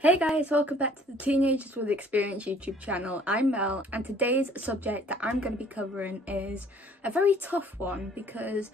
Hey guys, welcome back to the Teenagers with Experience YouTube channel. I'm Mel and today's subject that I'm going to be covering is a very tough one because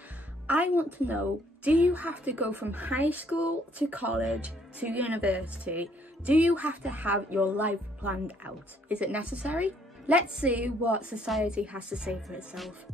I want to know, do you have to go from high school to college to university? Do you have to have your life planned out? Is it necessary? Let's see what society has to say for itself.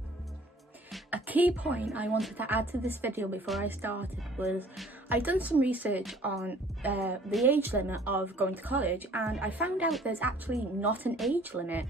A key point I wanted to add to this video before I started was I've done some research on uh, the age limit of going to college and I found out there's actually not an age limit.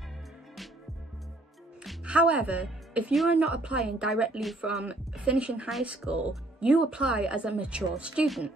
However, if you are not applying directly from finishing high school, you apply as a mature student,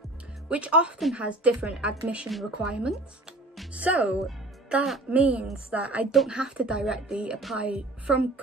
which often has different admission requirements. So that means that I don't have to directly apply from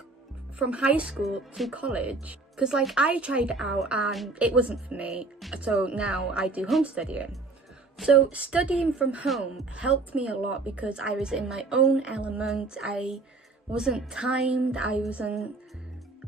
from high school to college because like I tried it out and it wasn't for me so now I do home studying. So studying from home helped me a lot because I was in my own element. I wasn't timed I wasn't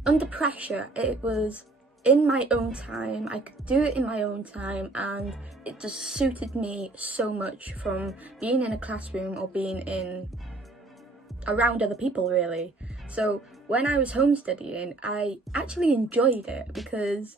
under pressure. It was in my own time I could do it in my own time and it just suited me so much from being in a classroom or being in around other people really. So when I was home studying, I actually enjoyed it because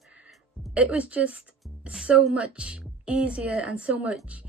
it was just so much easier and so much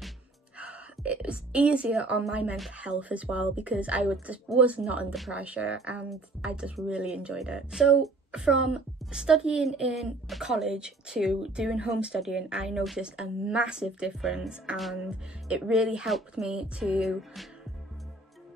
it was easier on my mental health as well because I would just was not under pressure and I just really enjoyed it. So from studying in college to doing home studying, I noticed a massive difference and it really helped me to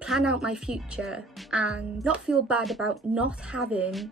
plan out my future and not feel bad about not having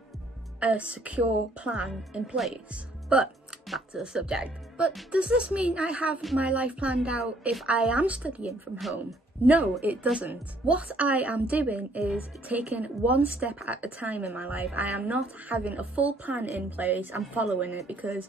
a secure plan in place. But back to the subject. But does this mean I have my life planned out if I am studying from home? No, it doesn't. What I am doing is taking one step at a time in my life. I am not having a full plan in place and following it because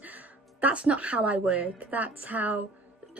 that's not how I work. That's how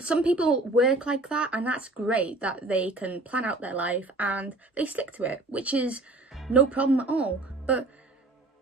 some people work like that and that's great that they can plan out their life and they stick to it which is no problem at all. But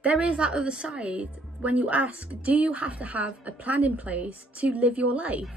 there is that other side. When you ask do you have to have a plan in place to live your life?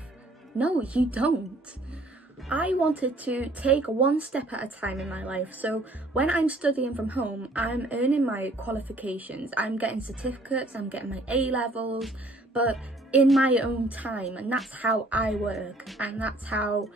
No you don't. I wanted to take one step at a time in my life. So when I'm studying from home, I'm earning my qualifications. I'm getting certificates, I'm getting my A levels, but in my own time and that's how I work and that's how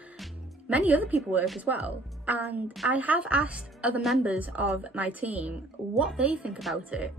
many other people work as well. And I have asked other members of my team what they think about it.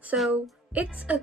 So it's a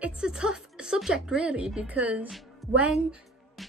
it's a tough subject really because when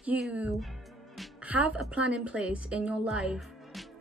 you have a plan in place in your life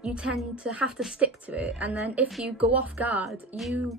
you tend to have to stick to it. And then if you go off guard you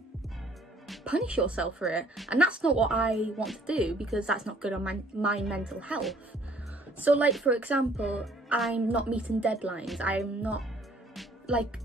punish yourself for it. And that's not what I want to do because that's not good on my, my mental health. So like for example, I'm not meeting deadlines. I'm not like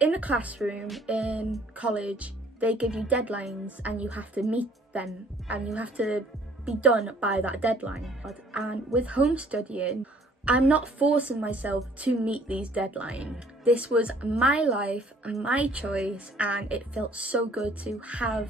in the classroom, in college, they give you deadlines and you have to meet them and you have to be done by that deadline. And with home studying, I'm not forcing myself to meet these deadlines. This was my life, my choice, and it felt so good to have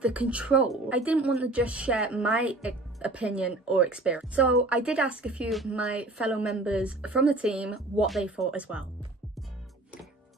the control. I didn't want to just share my opinion or experience. So I did ask a few of my fellow members from the team what they thought as well.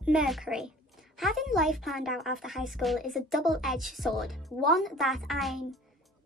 Mercury. Having life planned out after high school is a double-edged sword. One that I'm,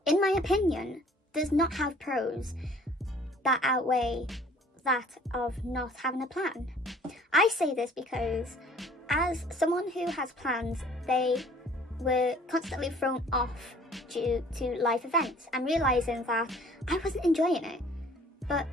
in my opinion, does not have pros that outweigh that of not having a plan. I say this because as someone who has plans, they were constantly thrown off due to life events and realizing that I wasn't enjoying it, but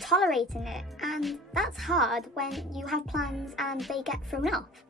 tolerating it. And that's hard when you have plans and they get thrown off.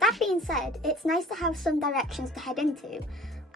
That being said, it's nice to have some directions to head into.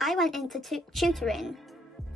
I went into tutoring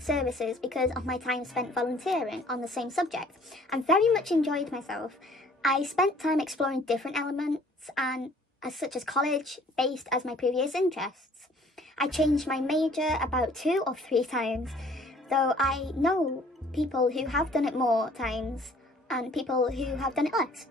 services because of my time spent volunteering on the same subject and very much enjoyed myself. I spent time exploring different elements and as such as college based as my previous interests. I changed my major about two or three times, though I know people who have done it more times and people who have done it less.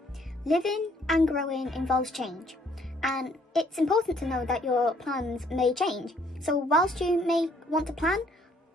Living and growing involves change, and it's important to know that your plans may change. So whilst you may want to plan,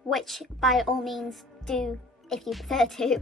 which by all means do if you prefer to,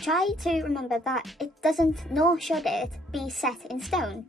Try to remember that it doesn't, nor should it, be set in stone.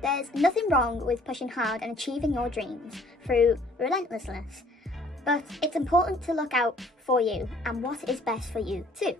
There's nothing wrong with pushing hard and achieving your dreams through relentlessness, but it's important to look out for you and what is best for you too.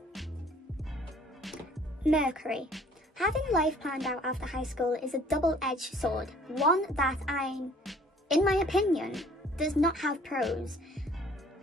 Mercury. Having life planned out after high school is a double edged sword, one that I'm, in my opinion, does not have pros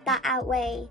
that outweigh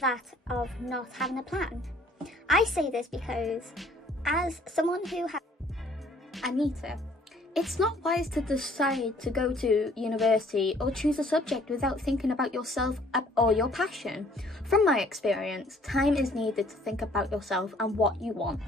that of not having a plan. I say this because, as someone who has. Anita, it's not wise to decide to go to university or choose a subject without thinking about yourself or your passion. From my experience, time is needed to think about yourself and what you want.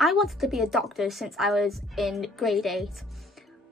I wanted to be a doctor since I was in grade 8.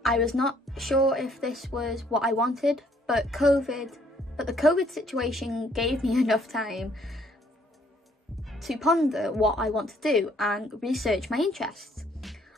I was not sure if this was what I wanted, but COVID, but the COVID situation gave me enough time to ponder what I want to do and research my interests.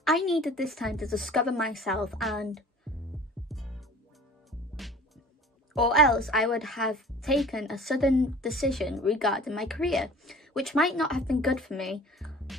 I needed this time to discover myself and or else I would have taken a sudden decision regarding my career, which might not have been good for me.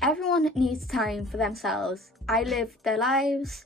Everyone needs time for themselves. I live their lives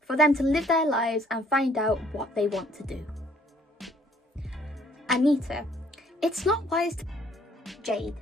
for them to live their lives and find out what they want to do. Anita, it's not wise to Jade.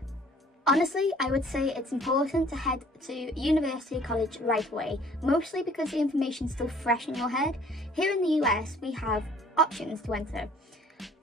Honestly, I would say it's important to head to university college right away, mostly because the information's still fresh in your head. Here in the US, we have options to enter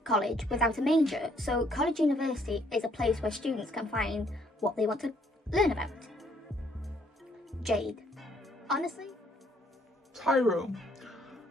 college without a major, so college university is a place where students can find what they want to learn about. Jade. Honestly? Tyrone,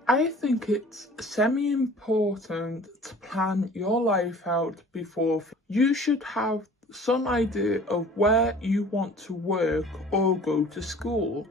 I think it's semi important to plan your life out before. You should have some idea of where you want to work or go to school,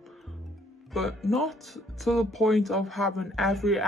but not to the point of having every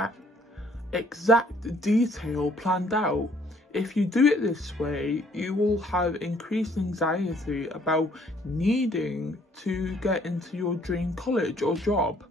exact detail planned out. If you do it this way, you will have increased anxiety about needing to get into your dream college or job.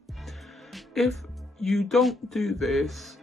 If you don't do this,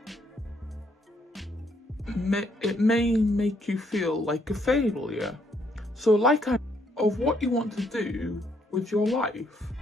it may make you feel like a failure. So, like I of what you want to do with your life,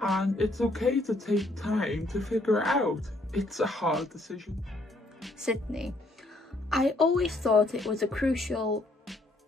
and it's okay to take time to figure it out. It's a hard decision. Sydney, I always thought it was a crucial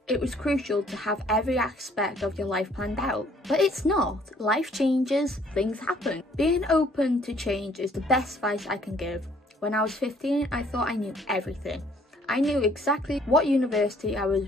it was crucial to have every aspect of your life planned out, but it's not. Life changes, things happen. Being open to change is the best advice I can give. When I was 15, I thought I knew everything. I knew exactly what university I was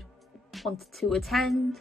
wanted to attend,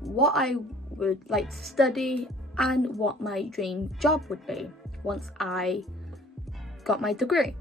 what I would like to study, and what my dream job would be once I got my degree.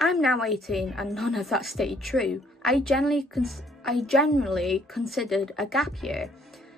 I'm now 18 and none of that stayed true. I generally cons- I generally considered a gap year,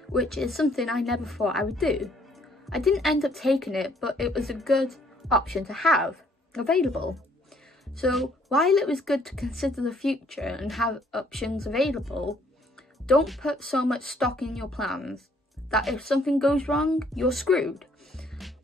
which is something I never thought I would do. I didn't end up taking it, but it was a good option to have available. So, while it was good to consider the future and have options available, don't put so much stock in your plans that if something goes wrong, you're screwed.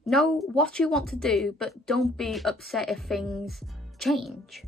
Know what you want to do, but don't be upset if things change.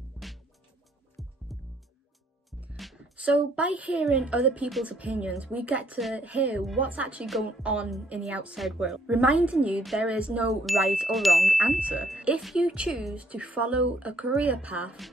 So, by hearing other people's opinions, we get to hear what's actually going on in the outside world, reminding you there is no right or wrong answer. If you choose to follow a career path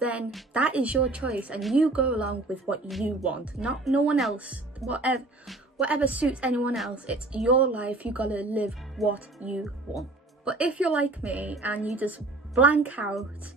then that is your choice and you go along with what you want not no one else whatever whatever suits anyone else. It's your life. You gotta live what you want. But if you're like me and you just blank out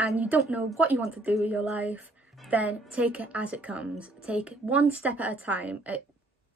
and you don't know what you want to do with your life then take it as it comes. Take one step at a time. It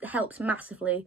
helps massively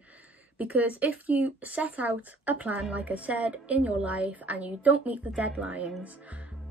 because if you set out a plan like i said in your life and you don't meet the deadlines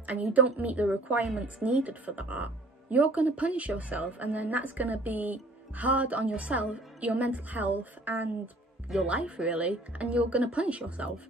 and you don't meet the requirements needed for that, you're going to punish yourself, and then that's going to be hard on yourself, your mental health, and your life, really, and you're going to punish yourself.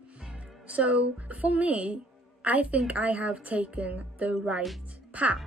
So, for me, I think I have taken the right path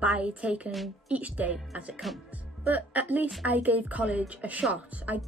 by taking each day as it comes. But at least I gave college a shot. I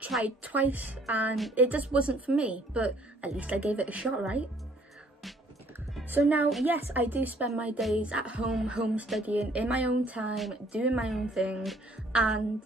tried twice and it just wasn't for me, but at least I gave it a shot, right? So now, yes, I do spend my days at home, home studying in my own time, doing my own thing, and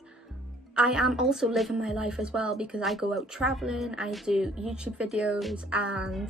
I am also living my life as well because I go out traveling, I do YouTube videos, and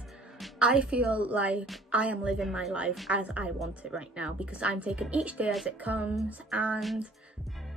I feel like I am living my life as I want it right now because I'm taking each day as it comes and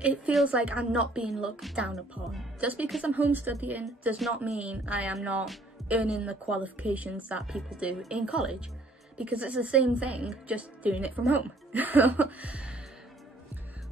it feels like I'm not being looked down upon. Just because I'm home studying does not mean I am not earning the qualifications that people do in college because it's the same thing, just doing it from home.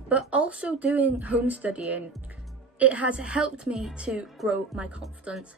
but also doing home studying, it has helped me to grow my confidence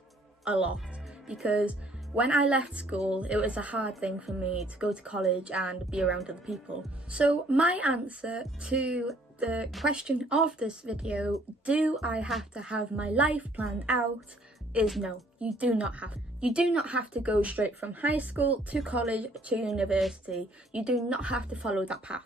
a lot because when I left school, it was a hard thing for me to go to college and be around other people. So my answer to the question of this video, do I have to have my life planned out, is no, you do not have. You do not have to go straight from high school to college to university. You do not have to follow that path.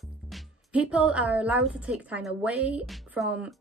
People are allowed to take time away from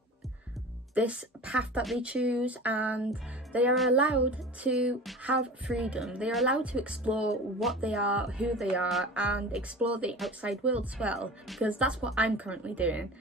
this path that they choose and they are allowed to have freedom. They are allowed to explore what they are, who they are, and explore the outside world as well, because that's what I'm currently doing.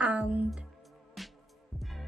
And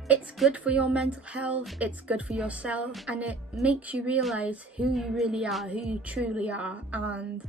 it's good for your mental health, it's good for yourself, and it makes you realize who you really are, who you truly are. And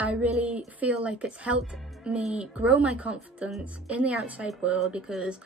I really feel like it's helped me grow my confidence in the outside world because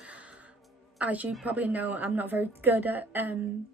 as you probably know, I'm not very good at um,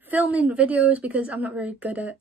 filming videos because I'm not very good at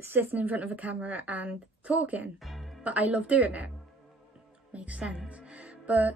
sitting in front of a camera and talking. But I love doing it. Makes sense. But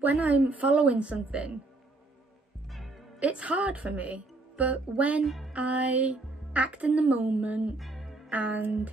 when I'm following something, it's hard for me. But when I act in the moment and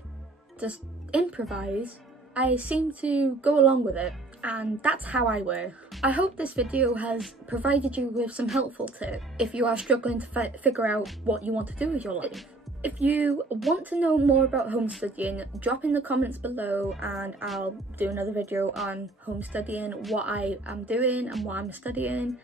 just improvise, I seem to go along with it and that's how I work. I hope this video has provided you with some helpful tips if you are struggling to figure out what you want to do with your life. If you want to know more about home studying, drop in the comments below and I'll do another video on home studying, what I am doing and what I'm studying.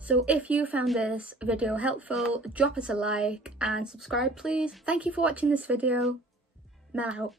So if you found this video helpful, drop us a like and subscribe please. Thank you for watching this video. Mel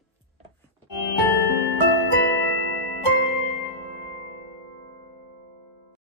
out.